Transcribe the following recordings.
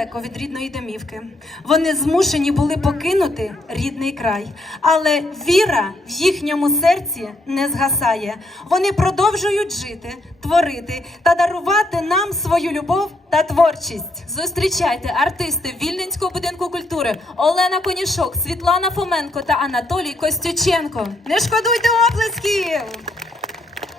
далеко від рідної домівки. Вони змушені були покинути рідний край, але віра в їхньому серці не згасає. Вони продовжують жити, творити та дарувати нам свою любов та творчість. Зустрічайте артисти Вільненського будинку культури Олена Конішок, Світлана Фоменко та Анатолій Костюченко. Не шкодуйте оплесків!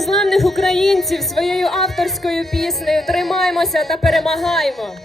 Незламних українців своєю авторською піснею. Тримаємося та перемагаємо.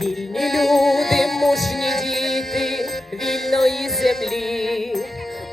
Вільні люди, мужні діти вільної землі,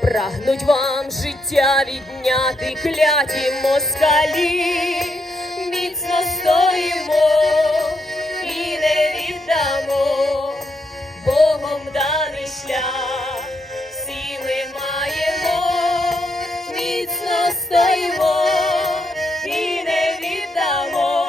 прагнуть вам життя відняти кляті москалі, міцно стоїмо і не віддамо Богом даний шлях, стоїмо і не віддамо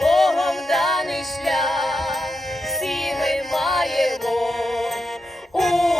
Богом даний шлях, всі ми маємо,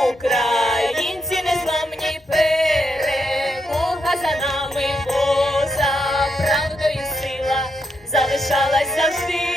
українці незламні перемога за нами, поза правдою сила залишалась завжди.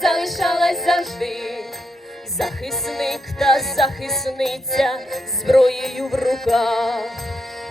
Залишалась завжди. Захисник та захисниця зброєю в руках,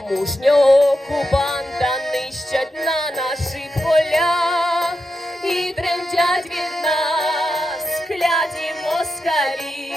мужнього окупанта нищать на наших полях і тремтять від нас кляті москалі,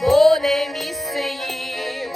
бо не місце їм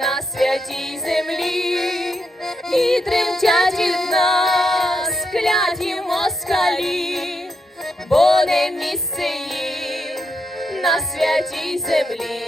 на святій землі, і тремтять від нас на святій землі.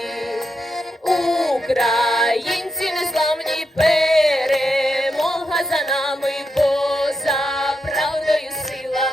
Українці незламні перемога за нами, поза правдою сила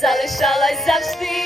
залишалась завжди.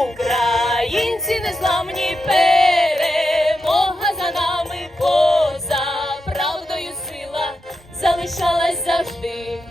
Українці незламні перемога за нами, поза правдою сила залишалась завжди.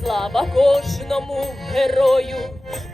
Слава кожному герою,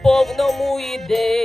повному ідей.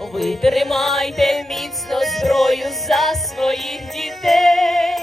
Ви тримайте міцно зброю за своїх дітей,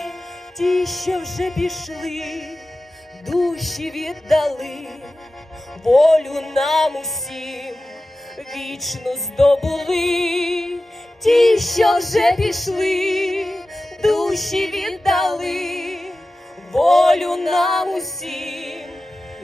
ті, що вже пішли, душі віддали, волю нам усім вічну здобули, ті, що вже пішли, душі віддали, волю нам усім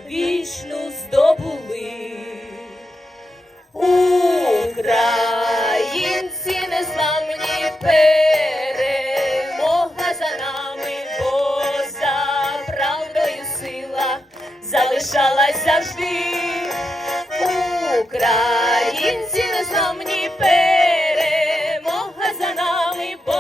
вічну перемога за нами, бо за правдою сила залишалась завжди. Українці незламні перемога за нами, бо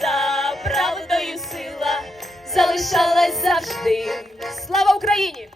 за правдою сила залишалась завжди. Слава Україні!